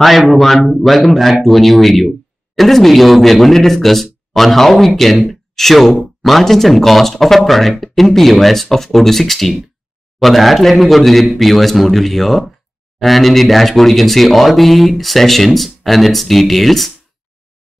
Hi everyone, welcome back to a new video. In this video, we are going to discuss on how we can show margins and cost of a product in POS of Odoo 16. For that, let me go to the POS module here and in the dashboard, you can see all the sessions and its details.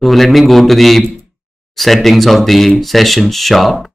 So let me go to the settings of the session shop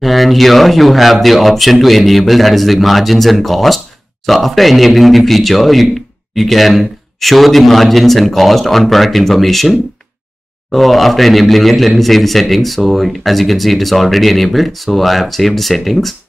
and here you have the option to enable that is the margins and cost. So after enabling the feature, you you can show the margins and cost on product information. So after enabling it let me save the settings. So as you can see it is already enabled. So i have saved the settings.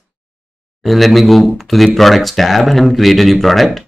And let me go to the products tab and create a new product.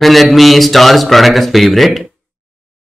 And let me star this product as favorite.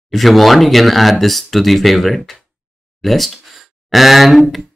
If you want you can add this to the favorite list. And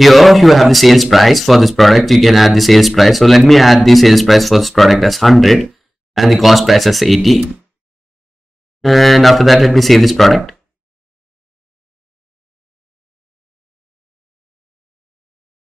here you have the sales price for this product you can add the sales price. So let me add the sales price for this product as 100 and the cost price as 80 and after that let me save this product.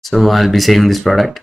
So i'll be saving this product.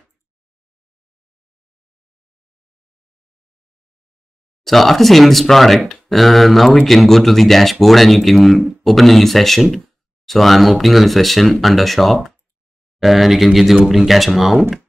So after saving this product uh, now we can go to the dashboard and you can open a new session. So i'm opening a new session under shop and you can give the opening cash amount.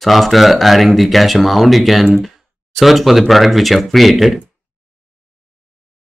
So after adding the cash amount you can search for the product which you have created.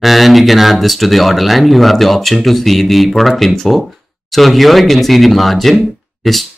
And you can add this to the order line. You have the option to see the product info. So here you can see the margin is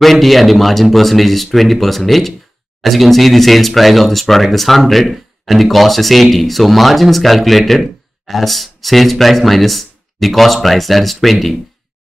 20 and the margin percentage is 20 percentage. As you can see the sales price of this product is 100 and the cost is 80 so margin is calculated as sales price minus the cost price that is 20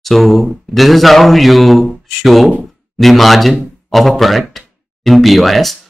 so this is how you show the margin of a product in POS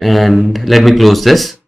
and let me close this.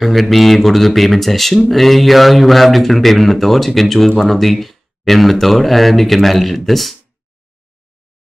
And let me go to the payment session. Uh, here you have different payment methods. You can choose one of the payment method and you can validate this.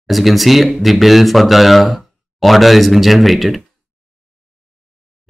As you can see the bill for the order has been generated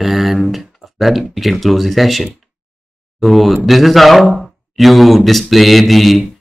and after that you can close the session so this is how you display the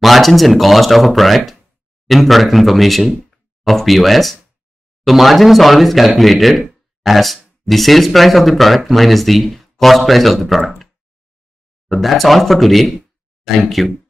margins and cost of a product in product information of POS. So margin is always calculated as the sales price of the product minus the cost price of the product. So that's all for today. Thank you.